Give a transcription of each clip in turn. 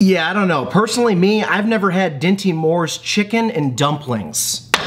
Yeah, I don't know. Personally, me, I've never had Dinty Moore's chicken and dumplings. You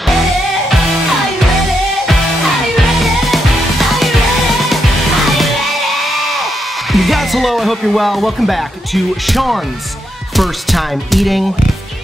guys, hello, I hope you're well. Welcome back to Sean's First Time Eating.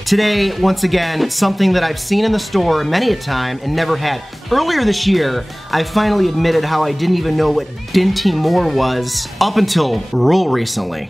Today, once again, something that I've seen in the store many a time and never had. Earlier this year, I finally admitted how I didn't even know what Dinty Moore was up until real recently.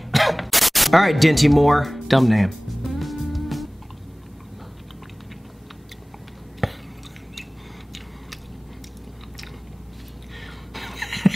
All right, Dinty Moore, dumb name.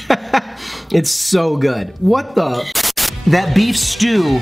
it's so good. What the? That beef stew,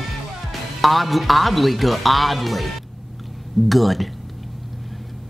odd, oddly good, oddly good.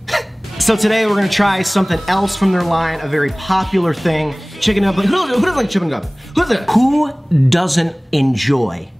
so today we're gonna try something else from their line, a very popular thing, chicken dumpling. Who, doesn't like chicken dumpling? Who doesn't enjoy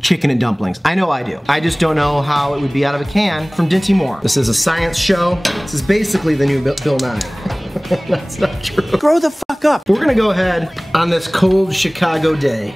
chicken and dumplings. I know I do. I just don't know how it would be out of a can from Dinty Moore. This is a science show. This is basically the new Bill Nye. That's not true. Grow the fuck up. We're gonna go ahead on this cold Chicago day.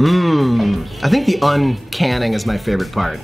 Mmm. I think the uncanning is my favorite part.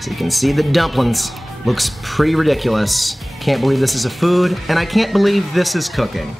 So you can see the dumplings. Looks pretty ridiculous. Can't believe this is a food, and I can't believe this is cooking.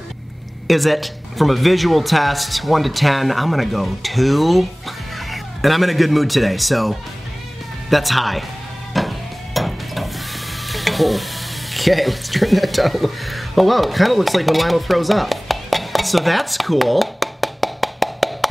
Is it? From a visual test, one to 10, I'm gonna go two. And I'm in a good mood today, so that's high. Okay, let's turn that down. Oh wow, it kind of looks like when Lionel throws up. So that's cool.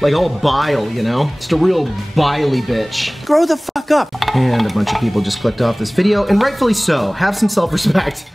Like all bile, you know? Just a real biley bitch. Grow the fuck up. And a bunch of people just clicked off this video, and rightfully so. Have some self-respect.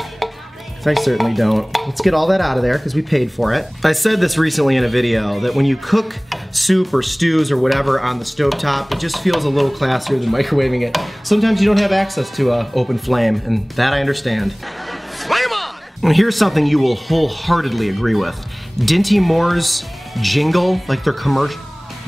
I certainly don't. Let's get all that out of there because we paid for it. I said this recently in a video that when you cook soup or stews or whatever on the stovetop, it just feels a little classier than microwaving it. Sometimes you don't have access to an open flame, and that I understand. Flame on! And here's something you will wholeheartedly agree with. Dinty Moore's jingle, like their commercial,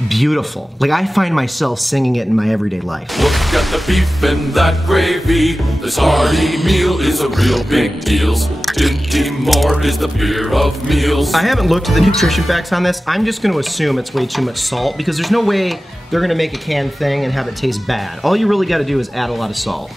beautiful. Like I find myself singing it in my everyday life. Look at the beef and that gravy. This hearty meal is a real big deal. Dinty is the beer of meals. I haven't looked at the nutrition facts on this. I'm just gonna assume it's way too much salt because there's no way they're gonna make a canned thing and have it taste bad. All you really gotta do is add a lot of salt.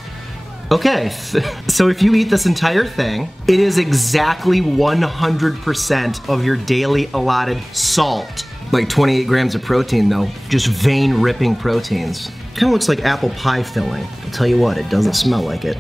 Okay, so if you eat this entire thing, it is exactly 100% of your daily allotted salt. Like 28 grams of protein though, just vein ripping proteins. Kind of looks like apple pie filling. I'll tell you what, it doesn't smell like it.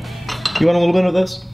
You want a little bit of this?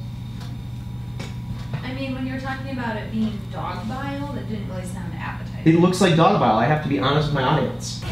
I mean, when you're talking about it being dog bile, that didn't really sound appetizing. It looks like dog bile, I have to be honest with my audience.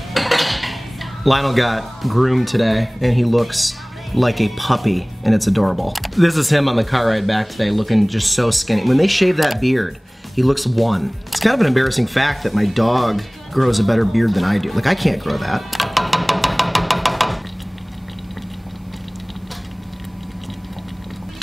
Lionel got groomed today and he looks like a puppy and it's adorable. This is him on the car ride back today looking just so skinny. When they shave that beard, he looks one. It's kind of an embarrassing fact that my dog grows a better beard than I do. Like I can't grow that.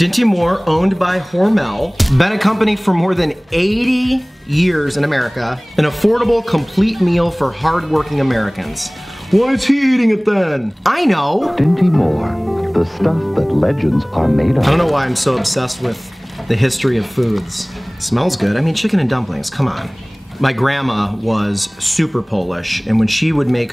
Dinty Moore, owned by Hormel, been a company for more than 80 years in America, an affordable, complete meal for hardworking Americans. Why is he eating it then? I know. Dinty Moore, the stuff that legends are made of. I don't know why I'm so obsessed with the history of foods. Smells good. I mean, chicken and dumplings, come on. My grandma was super Polish, and when she would make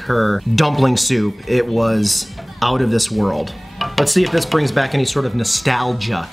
her dumpling soup, it was out of this world. Let's see if this brings back any sort of nostalgia.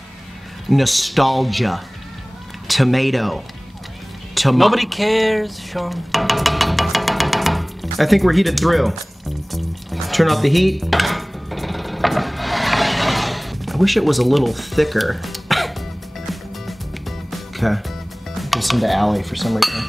Nostalgia. Tomato. Tomato. Nobody cares, Sean. I think we're heated through. Turn off the heat. I wish it was a little thicker. okay. Give some to Allie for some reason.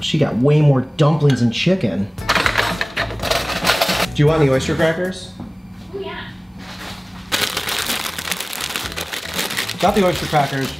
She got way more dumplings and chicken. Do you want any oyster crackers? Oh, yeah. Got the oyster crackers.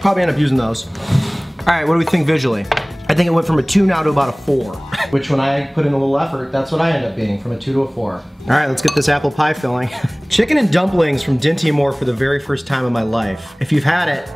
Probably end up using those. All right, what do we think visually? I think it went from a two now to about a four. Which when I put in a little effort, that's what I end up being, from a two to a four. All right, let's get this apple pie filling. Chicken and dumplings from Dinty Moore for the very first time in my life. If you've had it,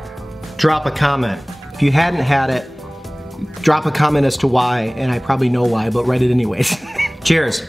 drop a comment. If you hadn't had it, drop a comment as to why, and I probably know why, but write it anyways. Cheers.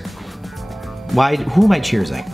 Why, who am I cheersing?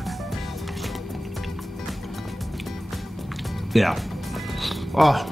Yeah. Oh.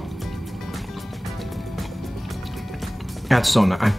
That's so nice.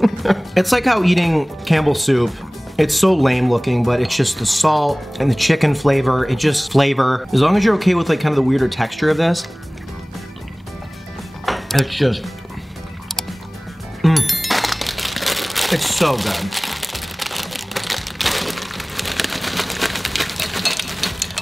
it's like how eating Campbell's soup. It's so lame looking, but it's just the salt and the chicken flavor. It just flavor. As long as you're okay with like kind of the weirder texture of this, it's just, mm. It's so good.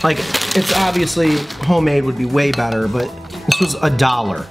Like, it's obviously homemade would be way better, but this was a dollar.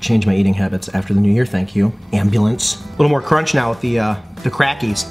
Change my eating habits after the new year, thank you. Ambulance. A little more crunch now with the uh, the crackies.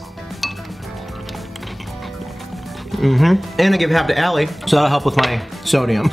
Mm-hmm. And I give half to Allie, so that'll help with my sodium.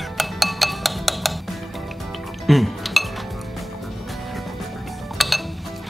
Mm.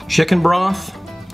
Chicken broth,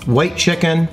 white chicken,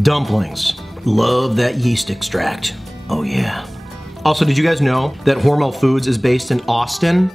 dumplings. Love that yeast extract. Oh yeah. Also, did you guys know that Hormel Foods is based in Austin,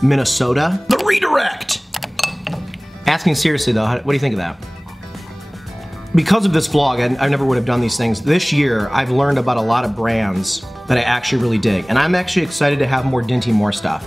Minnesota? The redirect! Asking seriously though, what do you think of that? Because of this vlog, I, I never would have done these things. This year, I've learned about a lot of brands that I actually really dig. And I'm actually excited to have more Dinty Moore stuff.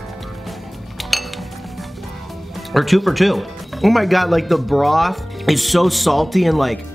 Or two for two. Oh my god, like the broth is so salty and like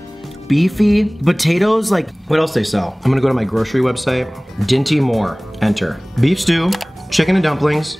beefy. Potatoes, like, what else they sell? I'm gonna go to my grocery website. Dinty Moore, enter. Beef stew, chicken and dumplings.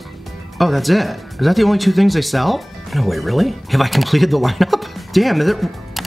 Oh, that's it. Is that the only two things they sell? No way, really? Have I completed the lineup? Damn, is it?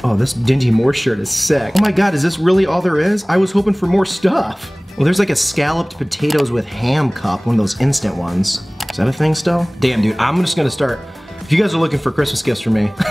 Oh, this Dinty Moore shirt is sick. Oh my god, is this really all there is? I was hoping for more stuff. Well, there's like a scalloped potatoes with ham cup, one of those instant ones. Is that a thing still? Damn, dude, I'm just gonna start. If you guys are looking for Christmas gifts for me,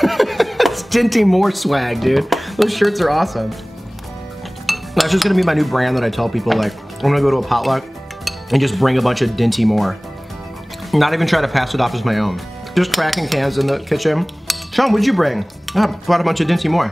Dinty Moore swag, dude. Those shirts are awesome. That's just gonna be my new brand that I tell people like, I'm gonna go to a potluck and just bring a bunch of Dinty Moore. Not even try to pass it off as my own. Just cracking cans in the kitchen. Sean, what'd you bring? I brought a bunch of Dinty Moore.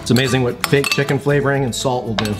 It's amazing what fake chicken flavoring and salt will do.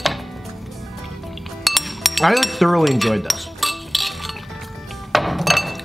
I thoroughly enjoyed this.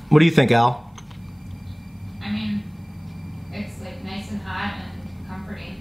What do you think, Al? It's like nice and hot and comforting.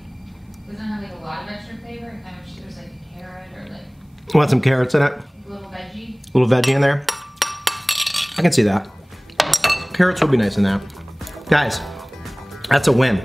Doesn't have like a lot of extra flavor. It kind of wish there was like a carrot or like Want some carrots in it? a little veggie. A little veggie in there? I can see that. Carrots would be nice in that. Guys, that's a win.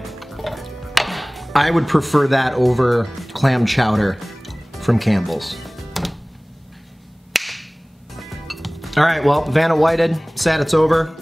I would prefer that over clam chowder from Campbell's. All right, well, Vanna Whited, sad it's over.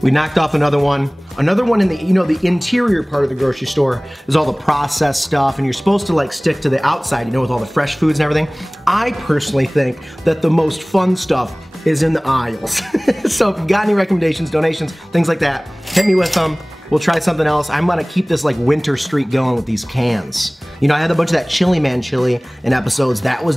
We knocked off another one. Another one in the, you know, the interior part of the grocery store is all the processed stuff and you're supposed to like stick to the outside, you know, with all the fresh foods and everything. I personally think that the most fun stuff is in the aisles. so if you've got any recommendations, donations, things like that, hit me with them. We'll try something else. I'm gonna keep this like winter streak going with these cans. You know, I had a bunch of that Chili Man chili in episodes. That was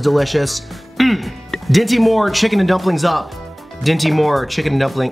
delicious. Mm. Dinty Moore chicken and dumplings up. Dinty Moore chicken and dumpling,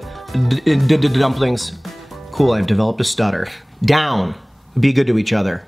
dumplings. Cool, I've developed a stutter. Down. Be good to each other.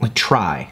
Like try.